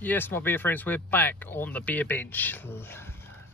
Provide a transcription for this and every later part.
Yes, my beer friends, we're back on the beer bench.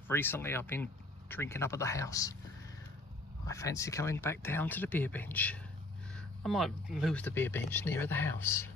Recently, I've been drinking up at the house. I fancy going back down to the beer bench. I might move the beer bench nearer the house.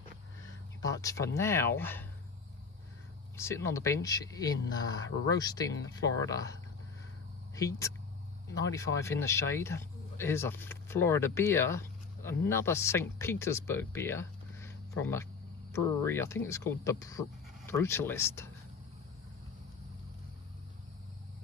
But for now, I'm sitting on the bench in uh, roasting Florida heat, 95 in the shade. Here's a Florida beer, another St. Petersburg beer from a brewery, I think it's called the Brutalist.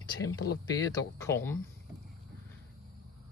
Templeofbeer.com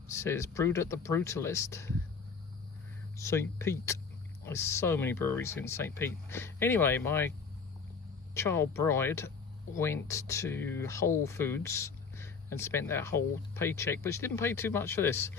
says brewed at the Brutalist. St. Pete. There's so many breweries in St. Pete. Anyway, my child bride went to Whole Foods and spent their whole paycheck, but she didn't pay too much for this.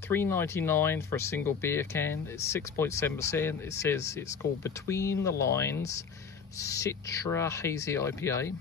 3.99 for a single beer can. It's 6.7%. It says it's called Between the Lines Citra Hazy IPA.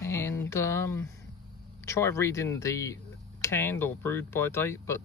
And um, try reading the canned or brewed by date, but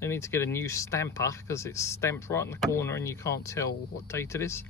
they need to get a new stamper because it's stamped right in the corner and you can't tell what date it is.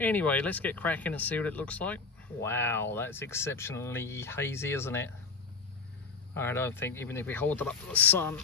Anyway, let's get cracking and see what it looks like. Wow, that's exceptionally hazy, isn't it? I don't think even if we hold it up to the sun,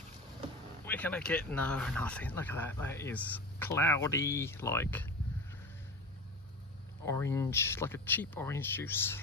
we're gonna get, no, nothing. Look at that, that is cloudy, like orange, like a cheap orange juice.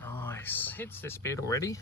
Nice. Hits this bit already.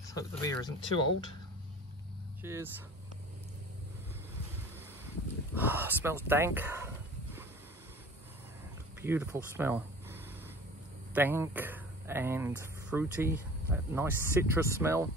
Let's hope the beer isn't too old. Cheers. Oh, smells dank. Beautiful smell. Dank and fruity. That nice citrus smell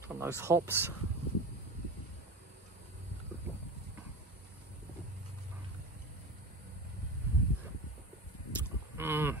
from those hops. Mmm,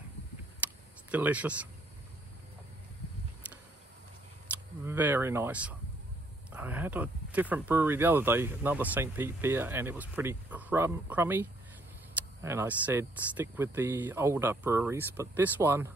it's delicious. Very nice. I had a different brewery the other day, another St. Pete beer, and it was pretty crumb crummy. And I said stick with the older breweries, but this one,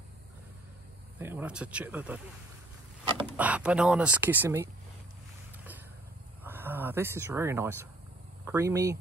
I I'm gonna have to check that the ah, bananas kissing me. Ah, this is very nice, creamy.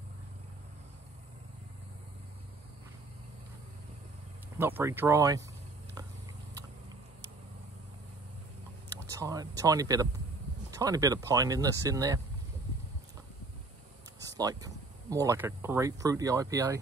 Not very dry. Tiny, tiny bit of tiny bit of pininess in there. It's like more like a grapefruity IPA.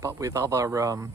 But with other um,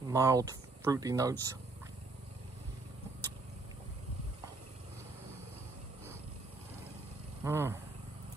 mild fruity notes. Mm,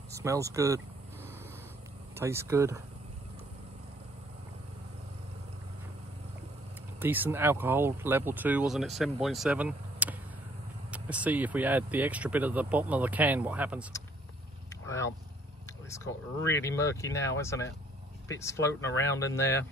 smells good, tastes good. Decent alcohol level 2 wasn't it? 7.7 let's see if we add the extra bit of the bottom of the can what happens. Well it's got really murky now isn't it? Bits floating around in there.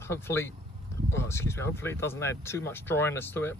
Hopefully oh excuse me hopefully it doesn't add too much dryness to it.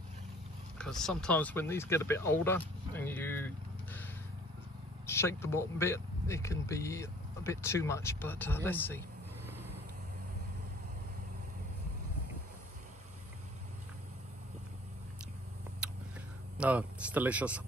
Because sometimes when these get a bit older and you shake the bottom bit it can be a bit too much but uh, yeah. let's see No, it's delicious.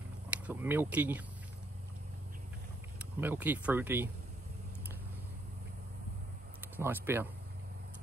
So milky, milky, fruity. It's a nice beer. I'm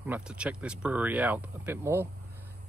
gonna have to check this brewery out a bit more.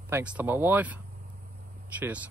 Thanks to my wife. Cheers.